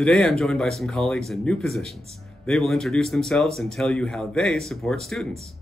Today I'm joined by some colleagues in new positions. They will introduce themselves and tell you how they support students.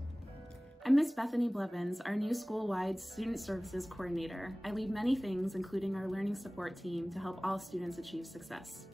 I'm Ms. Bethany Blevins, our new school-wide Student Services Coordinator. I lead many things, including our learning support team, to help all students achieve success.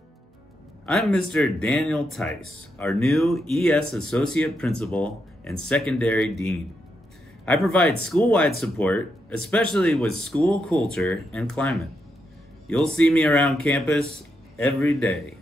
I'm Mr. Daniel Tice, our new ES Associate Principal and Secondary Dean. I provide school-wide support, especially with school culture and climate. You'll see me around campus every day.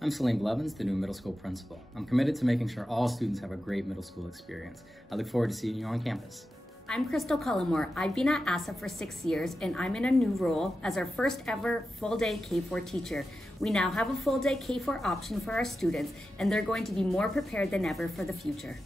I'm Celine Blevins, the new middle school principal. I'm committed to making sure all students have a great middle school experience. I look forward to seeing you on campus. I'm Crystal Cullimore. I've been at ASA for six years and I'm in a new role as our first ever full day K4 teacher. We now have a full day K4 option for our students and they're going to be more prepared than ever for the future.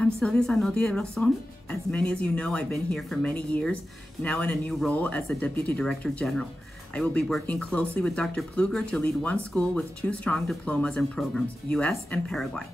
I'm Sylvia Zanotti de Roson. As many as you know, I've been here for many years, now in a new role as the Deputy Director General. I will be working closely with Dr. Pluger to lead one school with two strong diplomas and programs, US and Paraguay.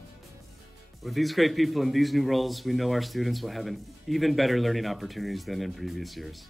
With these great people in these new roles, we know our students will have an even better learning opportunities than in previous years.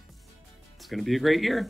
It's going to be a great year.